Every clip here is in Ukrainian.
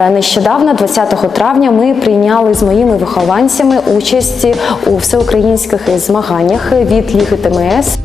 Нещодавно, 20 травня, ми прийняли з моїми вихованцями участь у всеукраїнських змаганнях від Ліги ТМС.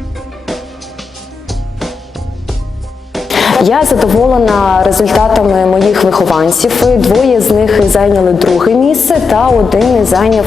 Я задоволена результатами моїх вихованців. Двоє з них зайняли друге місце, та один зайняв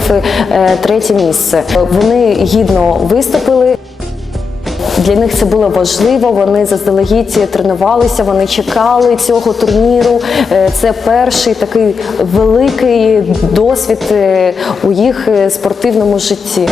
е, третє місце. Вони гідно виступили. Для них це було важливо. Вони заздалегідь тренувалися, вони чекали цього турніру. Е, Це перший такий великий досвід е, у їх е, спортивному житті.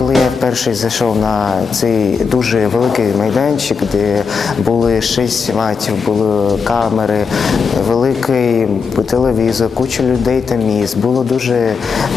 Коли я вперше зайшов на цей дуже великий майданчик, де були шість матів, були камери, великий телевізор, куча людей та місць, було дуже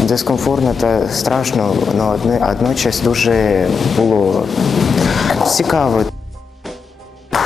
дискомфортно та страшно, але одночасно одночас дуже було цікаво.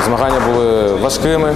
Змагання були важкими,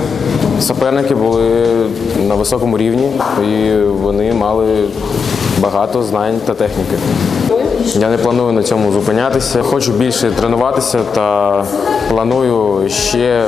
суперники були на високому рівні і вони мали багато знань та техніки. Я не планую на цьому зупинятися. Хочу більше тренуватися та планую ще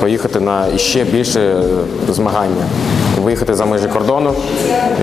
поїхати на ще більше змагання, виїхати за межі кордону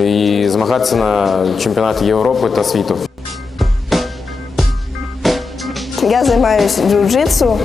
і змагатися на чемпіонаті Європи та світу. Я займаюся джиу-джитсу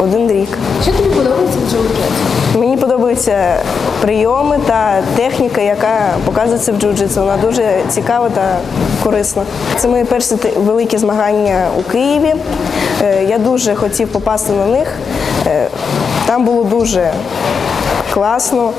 один рік. Що тобі подобається в джиу-джитсу? Мені подобаються прийоми та техніка, яка показується в джиу-джитсу. Вона дуже цікава та корисна. Це мої перші великі змагання у Києві. Е, Я дуже хотів попасти на них. Е, Там було дуже класно.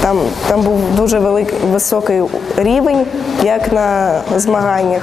Там, там був дуже великий високий рівень, як на змаганнях.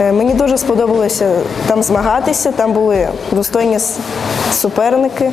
Е, Мені дуже сподобалося там змагатися, там були достойні суперники.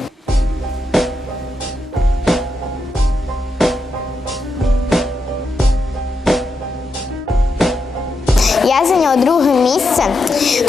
Я зайняла друге місце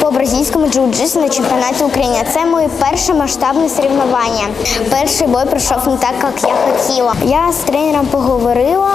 по бразильському джиу-джитсу на чемпіонаті України. Це моє перше масштабне соревнування. Перший бой пройшов не так, як я хотіла. Я з тренером поговорила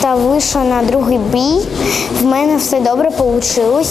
та вийшла на другий бій. В мене все добре вийшло.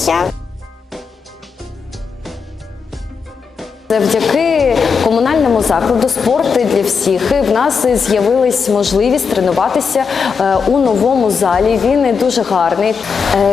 Завдяки комунальному закладу спорти для всіх в нас з'явилась можливість тренуватися е, у новому залі. Він дуже гарний.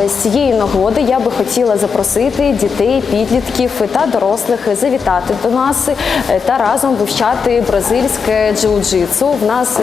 Е, З цієї нагоди я би хотіла запросити дітей, підлітків та дорослих завітати до нас е, та разом вивчати бразильське джиу-джитсу. В нас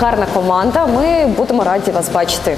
гарна команда. Ми будемо раді вас бачити.